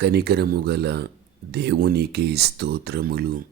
కనికరము గల దేవునికి స్తోత్రములు.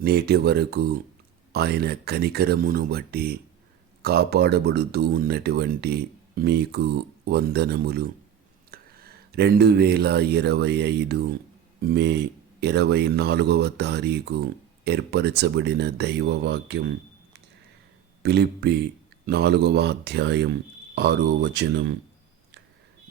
నేటి వరకు ఆయన కనికరమును బట్టి కాపాడబడుతూ ఉన్నటువంటి మీకు వందనములు. రెండు వేల ఇరవై ఐదు మే ఇరవై నాలుగవ తారీఖు ఏర్పరచబడిన దైవవాక్యం. పిలిప్పి నాలుగవ అధ్యాయం ఆరో వచనం.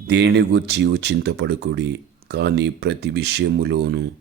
దేని గూర్చి చింతపడకుడి కానీ ప్రతి విషయములోనూ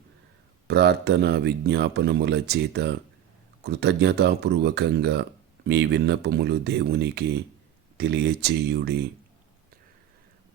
ప్రార్థన విజ్ఞాపనముల చేత కృతజ్ఞతాపూర్వకంగా మీ విన్నపములు దేవునికి తెలియచేయుడి.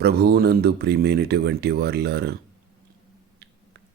ప్రభువునందు ప్రియమైనటువంటి వార్లారా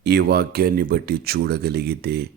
ఈ వాక్యాన్ని బట్టి చూడగలిగితే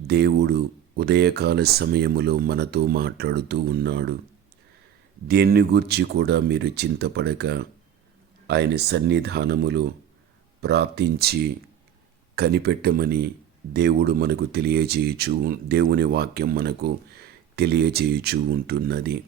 దేవుడు ఉదయకాల సమయములో మనతో మాట్లాడుతూ ఉన్నాడు. దేన్ని గూర్చి కూడా మీరు చింతపడక ఆయన సన్నిధానములో ప్రార్థించి కనిపెట్టమని దేవుడు మనకు తెలియచేయచు దేవుని వాక్యం మనకు తెలియజేయచూ ఉంటున్నది.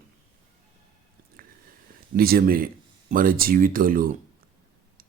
నిజమే మన జీవితంలో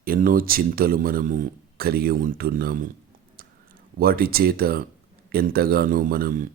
ఎన్నో చింతలు మనము కలిగి ఉంటున్నాము. వాటి చేత ఎంతగానో మనం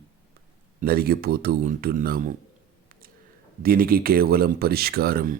నలిగిపోతూ ఉంటున్నాము. దీనికి కేవలం పరిష్కారం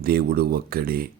దేవుడు ఒక్కడే.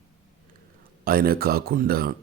ఆయన కాకుండా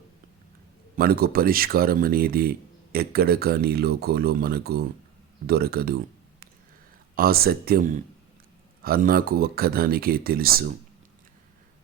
మనకు పరిష్కారం అనేది ఎక్కడ కానీ లోకంలో మనకు దొరకదు. ఆ సత్యం అన్నాకు ఒక్కదానికే తెలుసు.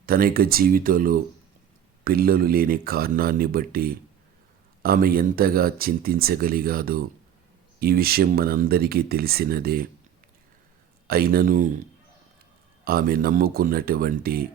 తన యొక్క జీవితంలో పిల్లలు లేని కారణాన్ని బట్టి ఆమె ఎంతగా చింతించగలిగాదో ఈ విషయం మనందరికీ తెలిసినదే. అయినను ఆమె నమ్ముకున్నటువంటి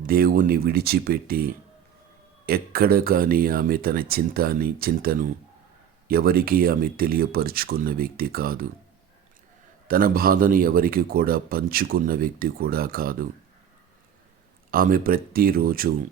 దేవుణ్ణి విడిచిపెట్టి ఎక్కడ కానీ ఆమె తన చింతాని చింతను ఎవరికీ ఆమె తెలియపరుచుకున్న వ్యక్తి కాదు. తన బాధను ఎవరికి కూడా పంచుకున్న వ్యక్తి కూడా కాదు. ఆమె ప్రతిరోజు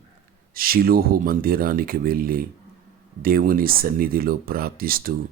షిలోహు మందిరానికి వెళ్ళి దేవుని సన్నిధిలో ప్రార్థిస్తూ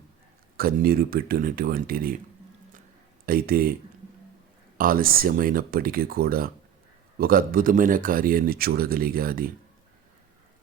కన్నీరు పెట్టినటువంటిది. అయితే ఆలస్యమైనప్పటికీ కూడా ఒక అద్భుతమైన కార్యాన్ని చూడగలిగాది.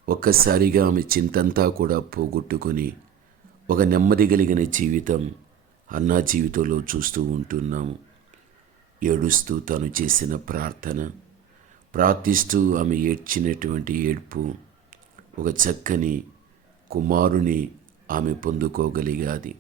ఒక్కసారిగా ఆమె చింతంతా కూడా పోగొట్టుకొని ఒక నెమ్మది కలిగిన జీవితం అన్నా జీవితంలో చూస్తూ ఉంటున్నాము. ఏడుస్తూ తను చేసిన ప్రార్థన ప్రార్థిస్తూ ఆమె ఏడ్చినటువంటి ఏడ్పు ఒక చక్కని కుమారుని ఆమె పొందుకోగలిగాది.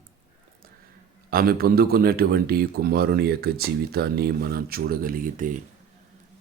ఆమె పొందుకున్నటువంటి కుమారుని యొక్క జీవితాన్ని మనం చూడగలిగితే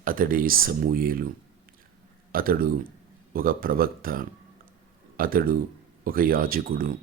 అతడే సమూయేలు. అతడు ఒక ప్రవక్త. అతడు ఒక యాజకుడు.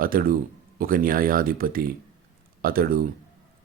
అతడు ఒక న్యాయాధిపతి. అతడు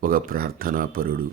ఒక ప్రార్థనాపరుడు.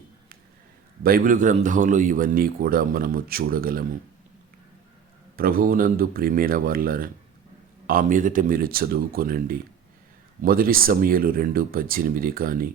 బైబిల్ గ్రంథంలో ఇవన్నీ కూడా మనము చూడగలము. ప్రభువునందు ప్రియమైన వాళ్ళ ఆ మీదట మీరు చదువుకొనండి. మొదటి సమయాలు రెండు పద్దెనిమిది కానీ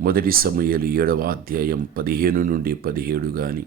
మొదటి సమయాలు ఏడవ అధ్యాయం పదిహేను నుండి పదిహేడు కానీ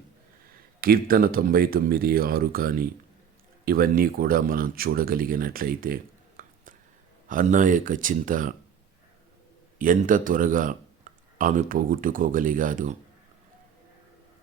కీర్తన తొంభై తొమ్మిది ఆరు కానీ ఇవన్నీ కూడా మనం చూడగలిగినట్లయితే అన్న యొక్క చింత ఎంత త్వరగా ఆమె పోగొట్టుకోగలిగాదు.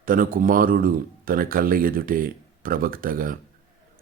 తన కుమారుడు తన కళ్ళ ఎదుటే ప్రవక్తగా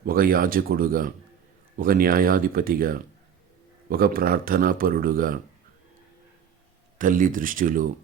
ఒక యాజకుడుగా ఒక న్యాయాధిపతిగా ఒక ప్రార్థనాపరుడుగా తల్లి దృష్టిలో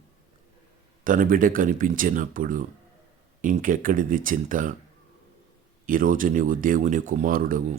తన బిడ్డ కనిపించినప్పుడు ఇంకెక్కడిది చింత? ఈరోజు నీవు దేవుని కుమారుడవు.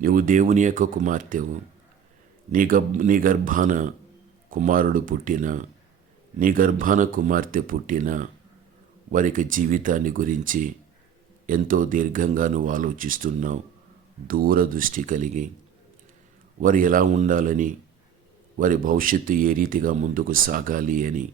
నీవు దేవుని యొక్క కుమార్తెవు. నీ గబ్ నీ గర్భాన కుమారుడు పుట్టిన నీ గర్భాన కుమార్తె పుట్టిన వారికి జీవితాన్ని గురించి ఎంతో దీర్ఘంగా నువ్వు ఆలోచిస్తున్నావు. దూరదృష్టి కలిగి. వారు ఎలా ఉండాలని వారి భవిష్యత్తు ఏ రీతిగా ముందుకు సాగాలి అని.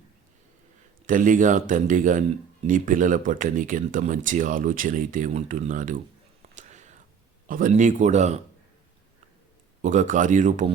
తల్లిగా తండ్రిగా నీ పిల్లల పట్ల నీకెంత మంచి ఆలోచన అయితే ఉంటున్నాదో అవన్నీ కూడా ఒక కార్యరూపం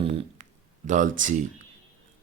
దాల్చి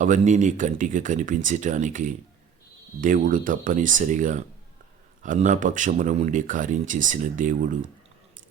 అవన్నీ నీ కంటికి కనిపించటానికి దేవుడు తప్పనిసరిగా అన్నా పక్షమున ఉండి కార్యం చేసిన దేవుడు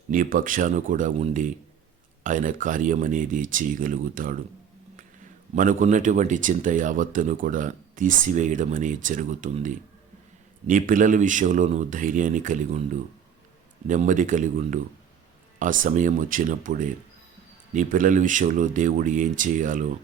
నీ పక్షాన కూడా ఉండి ఆయన కార్యం అనేది చేయగలుగుతాడు. మనకున్నటువంటి చింత యావత్తును కూడా తీసివేయడం అనేది జరుగుతుంది. నీ పిల్లల విషయంలో నువ్వు ధైర్యాన్ని కలిగుండు నెమ్మది కలిగుండు. ఆ సమయం వచ్చినప్పుడే నీ పిల్లల విషయంలో దేవుడు ఏం చేయాలో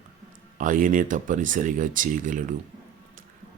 ఆయనే తప్పనిసరిగా చేయగలడు.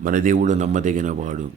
మన దేవుడు నమ్మదగిన వాడు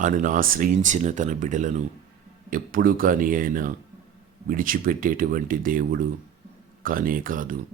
ఆయనను ఆశ్రయించిన తన బిడ్డలను ఎప్పుడూ కానీ ఆయన విడిచిపెట్టేటువంటి దేవుడు కానే కాదు.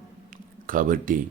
కాబట్టి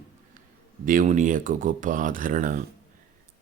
దేవుని యొక్క గొప్ప ఆదరణ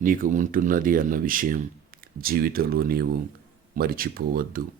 నీకు ఉంటున్నది అన్న విషయం జీవితంలో నీవు మరిచిపోవద్దు.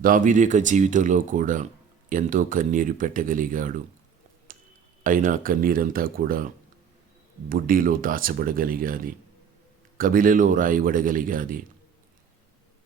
దావీదు యొక్క జీవితంలో కూడా ఎంతో కన్నీరు పెట్టగలిగాడు. అయినా కన్నీరంతా కూడా బుడ్డీలో దాచబడగలిగాది కబిలలో రాయబడగలిగాది.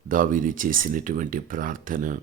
దావీదు చేసినటువంటి ప్రార్థన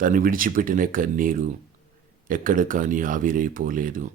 తను విడిచిపెట్టిన కన్నీరు ఎక్కడ కానీ ఆవిరైపోలేదు.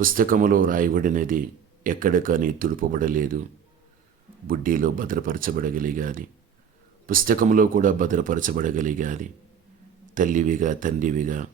పుస్తకములో రాయబడినది ఎక్కడ కానీ తుడుపబడలేదు. బుడ్డీలో భద్రపరచబడగలిగాది పుస్తకంలో కూడా భద్రపరచబడగలిగాది తల్లివిగా తండ్రివిగా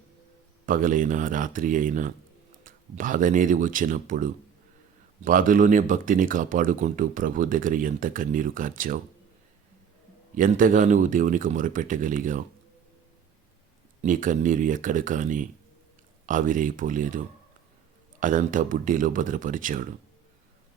పగలైనా రాత్రి అయినా బాధ అనేది వచ్చినప్పుడు బాధలోనే భక్తిని కాపాడుకుంటూ ప్రభు దగ్గర ఎంత కన్నీరు కార్చావు? ఎంతగా నువ్వు దేవునికి మొరపెట్టగలిగావు? నీ కన్నీరు ఎక్కడ కానీ ఆవిరైపోలేదు. అదంతా బుడ్డీలో భద్రపరిచాడు.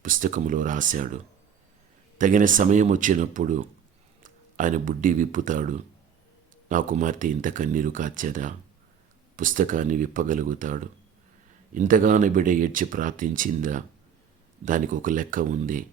పుస్తకంలో రాశాడు. తగిన సమయం వచ్చినప్పుడు ఆయన బుడ్డి విప్పుతాడు. నా కుమార్తె ఇంత కన్నీరు కాచారా పుస్తకాన్ని విప్పగలుగుతాడు. ఇంతగానో బిడ్డ ఏడ్చి ప్రార్థించిందా? దానికి ఒక లెక్క ఉంది.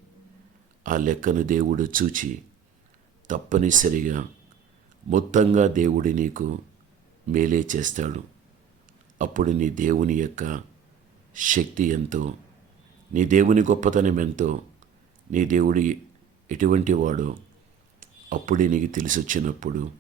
ఆ లెక్కను దేవుడు చూచి తప్పనిసరిగా మొత్తంగా దేవుడు నీకు మేలే చేస్తాడు. అప్పుడు నీ దేవుని యొక్క శక్తి ఎంతో నీ దేవుని గొప్పతనం ఎంతో నీ దేవుడి ఎటువంటి వాడో అప్పుడే నీకు తెలిసొచ్చినప్పుడు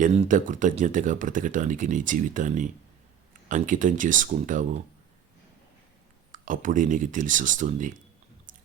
ఎంత కృతజ్ఞతగా బ్రతకటానికి నీ జీవితాన్ని అంకితం చేసుకుంటావో అప్పుడే నీకు తెలిసొస్తుంది.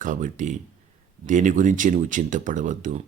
కాబట్టి దేని గురించి నువ్వు చింతపడవద్దు.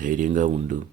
ధైర్యంగా ఉండు.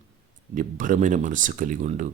నిబ్బరమైన మనస్సు కలిగి ఉండు.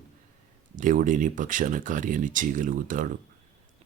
దేవుడే నీ పక్షాన కార్యాన్ని చేయగలుగుతాడు.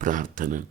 ప్రార్థన.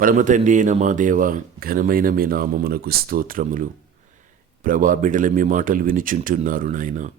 పరమతండి అయిన మా దేవ ఘనమైన మీ నామమునకు స్తోత్రములు. ప్రభా బిడల మీ మాటలు వినిచుంటున్నారు నాయన.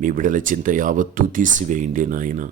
మీ బిడల చింత యావత్తూ తీసివేయండి నాయన.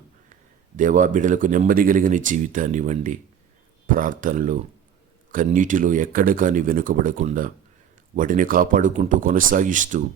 దేవా బిడలకు నెమ్మది కలిగిన జీవితాన్ని ఇవ్వండి. ప్రార్థనలో కన్నీటిలో ఎక్కడ కానీ వెనుకబడకుండా వాటిని కాపాడుకుంటూ కొనసాగిస్తూ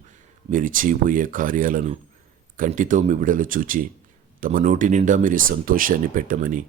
మీరు చేయబోయే కార్యాలను కంటితో మీ బిడలు చూచి తమ నోటి నిండా మీరు సంతోషాన్ని పెట్టమని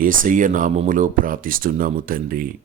ఏసయ్య నామములో ప్రార్థిస్తున్నాము తండ్రి.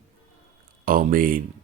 ఆమెన్.